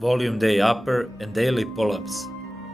volume day upper and daily pull-ups,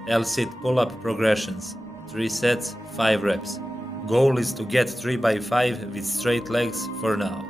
L-sit pull-up progressions, 3 sets, 5 reps. Goal is to get 3 by 5 with straight legs for now.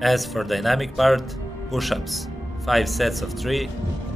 As for dynamic part, push-ups, 5 sets of 3,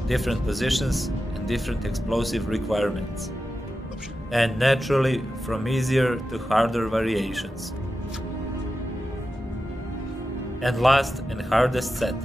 different positions and different explosive requirements. And naturally from easier to harder variations. And last and hardest set.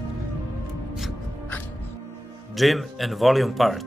Gym and volume part.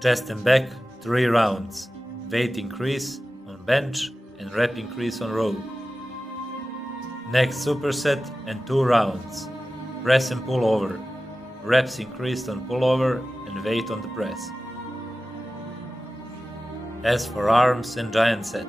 Chest and back 3 rounds. Weight increase on bench and rep increase on row. Next superset and 2 rounds. Press and pull over. Reps increased on pullover and weight on the press. As for arms and giant set,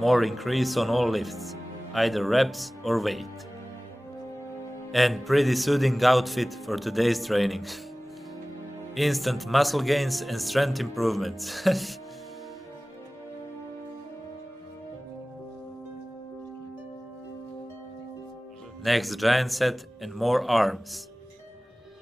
more increase on all lifts, either reps or weight. And pretty soothing outfit for today's training. Instant muscle gains and strength improvements. Next giant set and more arms.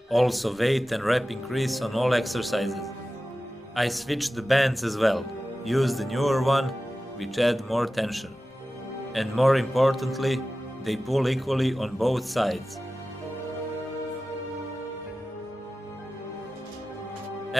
Also weight and rep increase on all exercises. I switched the bands as well, used the newer one which add more tension. And more importantly, they pull equally on both sides.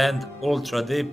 And ultra deep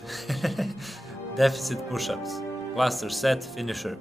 deficit push-ups, cluster set finisher.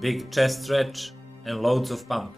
Big chest stretch and loads of pump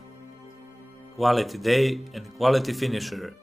quality day and quality finisher.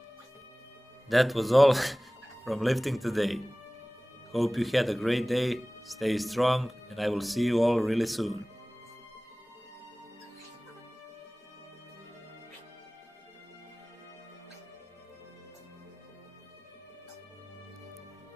That was all from lifting today. Hope you had a great day, stay strong, and I will see you all really soon.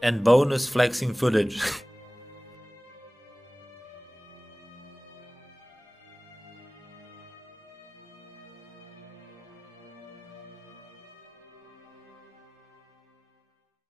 And bonus flexing footage.